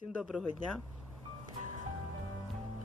Всім доброго дня.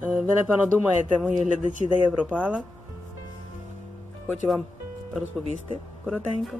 Е, Ви, напевно, думаєте, мої глядачі, де я пропала. Хочу вам розповісти коротенько.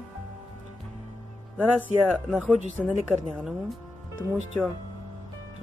Зараз я знаходжуся на лікарняному, тому що,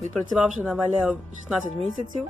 відпрацювавши на Валео 16 місяців,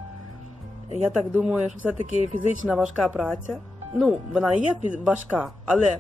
я так думаю, що все-таки фізична важка праця. Ну, вона є важка, але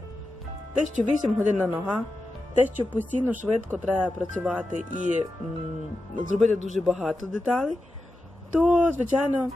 те, що 8 годин на ногах, те, що постійно швидко треба працювати і м, зробити дуже багато деталей, то, звичайно,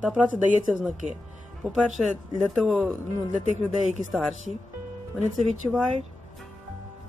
та праця дається в знаки. По-перше, для того, ну, для тих людей, які старші, вони це відчувають.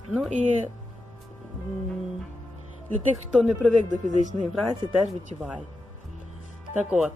Ну і м, для тих, хто не привик до фізичної праці, теж відчувають. Так от,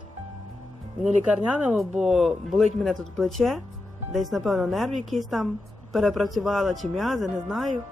на лікарняному, бо болить мене тут плече, десь, напевно, нерв якийсь там перепрацювала чи м'язи, не знаю.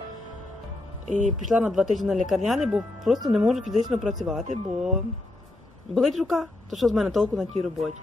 І пішла на два тижні на лікарняний, бо просто не можу фізично працювати, бо болить рука, то що з мене толку на тій роботі.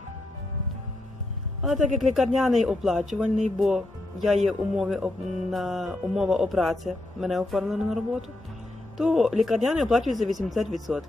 Але так як лікарняний оплачувальний, бо я є умови, на умова о праці, мене оформлено на роботу, то лікарняний оплачується 80%.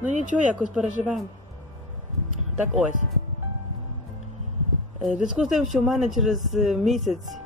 Ну нічого, якось переживемо. Так ось. Е, В зв'язку з тим, що в мене через е, місяць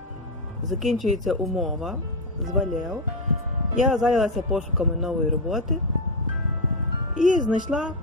закінчується умова з Валео, я зайнялася пошуками нової роботи і знайшла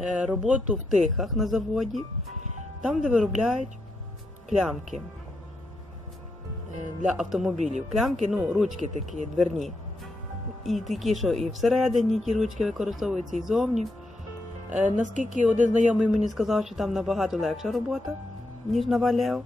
е, роботу в Тихах на заводі, там, де виробляють клямки е, для автомобілів. Клямки, ну, ручки такі дверні. І такі, що і всередині ті ручки використовуються, і зовні. Е, Наскільки один знайомий мені сказав, що там набагато легша робота, ніж на Валео.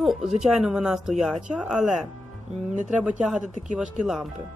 Ну, звичайно, вона стояча, але не треба тягати такі важкі лампи,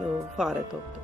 ну, фари, тобто.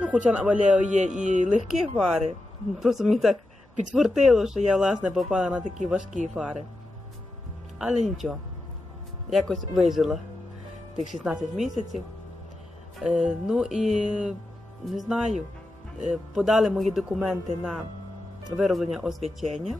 Ну, хоча на Валео є і легкі фари, просто мені так підфортило, що я, власне, попала на такі важкі фари. Але нічого, якось вижила тих 16 місяців. Е, ну і не знаю, е, подали мої документи на вироблення освячення.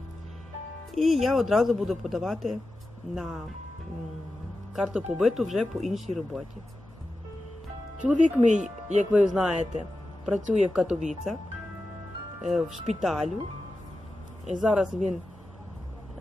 І я одразу буду подавати на карту побиту вже по іншій роботі. Чоловік мій, як ви знаєте, працює в Катовіцях, е, в шпиталю. І зараз він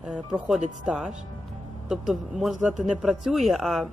е, проходить стаж. Тобто, можна сказати, не працює, а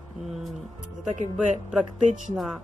це так якби практична,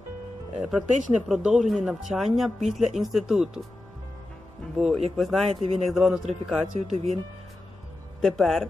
е, практичне продовження навчання після інституту. Бо, як ви знаєте, він як здавав нострифікацію, то він тепер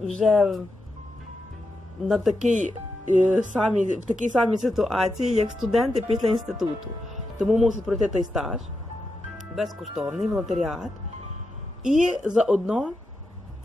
вже на такій е, самій, в такій самій ситуації, як студенти після інституту. Тому мусить пройти той стаж, безкоштовний волонтеріат. І заодно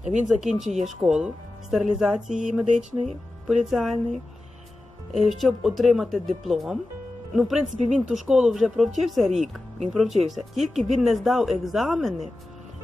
він закінчує школу стерилізації медичної, поліціальної, е, щоб отримати диплом. Ну, в принципі, він ту школу вже провчився рік, він провчився, тільки він не здав екзамени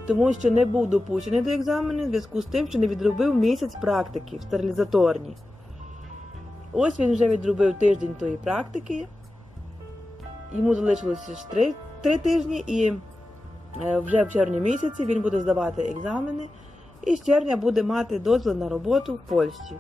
тому що не був допущений до екзамену в зв'язку з тим, що не відробив місяць практики в стерилізаторній. Ось він вже відробив тиждень тої практики. Йому залишилося ж три, три тижні, і е, вже в червні місяці він буде здавати екзамени, і з червня буде мати дозвіл на роботу в Польщі.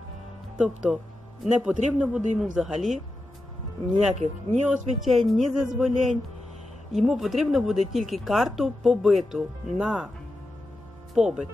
Тобто не потрібно буде йому взагалі ніяких ні освічень, ні зазволень. Йому потрібно буде тільки карту побиту на побит.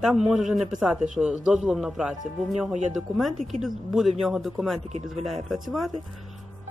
Там може вже не писати, що з дозволом на працю, бо в нього є документ, який буде в нього документ, який дозволяє працювати.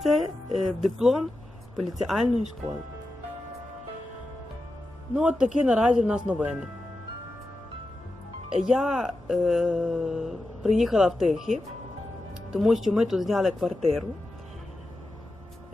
Це е, диплом поліціальної школи. Ну, от такі наразі в нас новини. Я е, приїхала в Тихі, тому що ми тут зняли квартиру.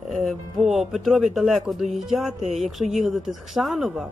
Е, Бо Петрові далеко доїжджати, якщо їздити з Хшанова,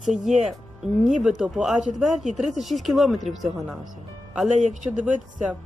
це є нібито по А4 36 кілометрів всього навсього. Але якщо дивитися,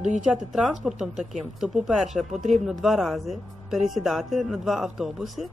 доїжджати транспортом таким, то, по-перше, потрібно два рази пересідати на два автобуси.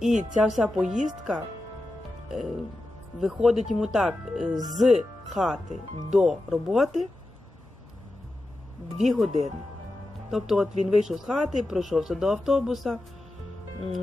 І ця вся поїздка е, виходить йому так е, з хати до роботи дві години. Тобто, от він вийшов з хати, пройшовся до автобуса,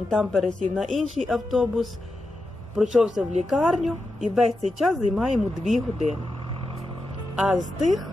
там пересів на інший автобус, пройшовся в лікарню, і весь цей час займає йому 2 години. А з тих,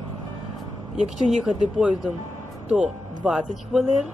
якщо їхати поїздом то 20 хвилин.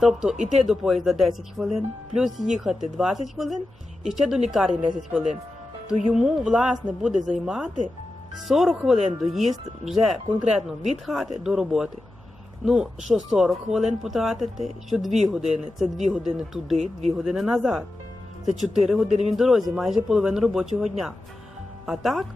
Тобто йти до поїзда 10 хвилин, плюс їхати 20 хвилин і ще до лікарні 10 хвилин. То йому, власне, буде займати 40 хвилин доїзд вже конкретно від хати до роботи. Ну, що 40 хвилин потратити, що 2 години це 2 години туди, 2 години назад. Це 4 години він дорозі, майже половину робочого дня. А так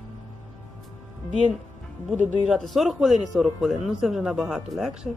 він буде доїжджати 40 хвилин і 40 хвилин. Ну це вже набагато легше,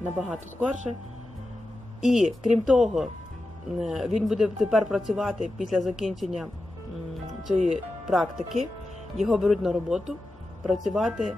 набагато скорше. І крім того, він буде тепер працювати після закінчення цієї практики. Його беруть на роботу працювати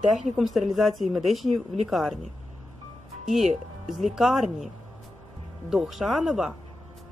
м, техніком стерилізації медичній в лікарні. І з лікарні до Хшанова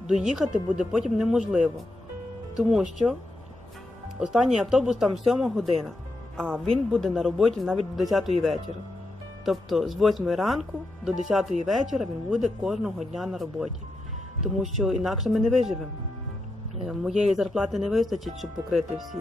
доїхати буде потім неможливо, тому що останній автобус там 7 година, а він буде на роботі навіть до 10 вечора. Тобто з 8 ранку до 10 вечора він буде кожного дня на роботі, тому що інакше ми не виживемо. Е, Моєї зарплати не вистачить, щоб покрити всі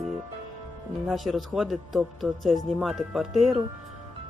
наші розходи, тобто це знімати квартиру,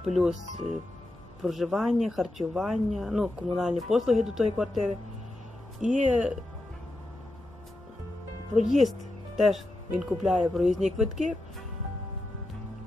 плюс е, проживання, харчування, ну, комунальні послуги до тої квартири. І проїзд теж він купляє проїзні квитки,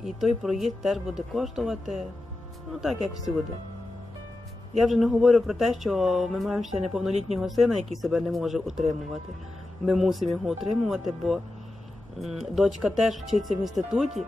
і той проїзд теж буде коштувати, ну так як всюди. Я вже не говорю про те, що ми маємо ще неповнолітнього сина, який себе не може утримувати. Ми мусимо його утримувати, бо дочка теж вчиться в інституті,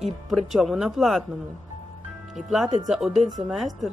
і причому на платному. І платить за один семестр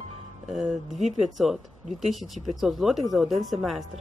е, 2500, 2500 злотих за один семестр.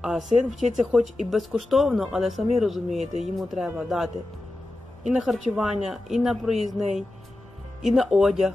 А син вчиться хоч і безкоштовно, але самі розумієте, йому треба дати і на харчування, і на проїзний, і на одяг.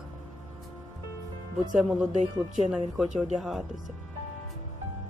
Бо це молодий хлопчина, він хоче одягатися.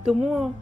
Тому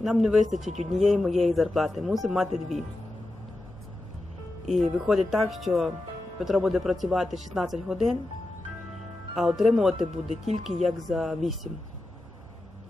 нам не вистачить однієї моєї зарплати, мусимо мати дві. І виходить так, що Петро буде працювати 16 годин, а отримувати буде тільки як за 8.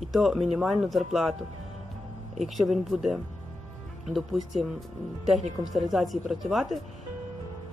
І то мінімальну зарплату. Якщо він буде, допустимо, техніком стерилізації працювати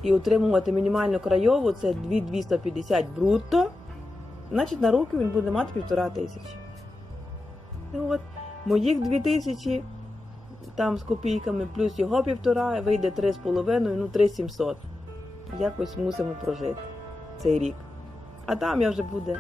і отримувати мінімальну крайову, це 2250 брутто, значить на руки він буде мати півтора тисячі. Ну от, моїх 2000 там з копійками, плюс його півтора, вийде 3,5, ну 3700. Якось мусимо прожити цей рік. А там я вже буде,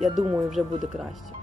я думаю, вже буде краще.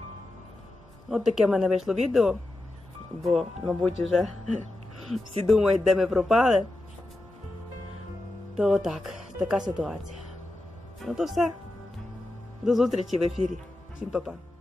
От таке в мене вийшло відео, бо, мабуть, вже всі думають, де ми пропали. То так, така ситуація. Ну то все. До зустрічі в ефірі. Всім па-па.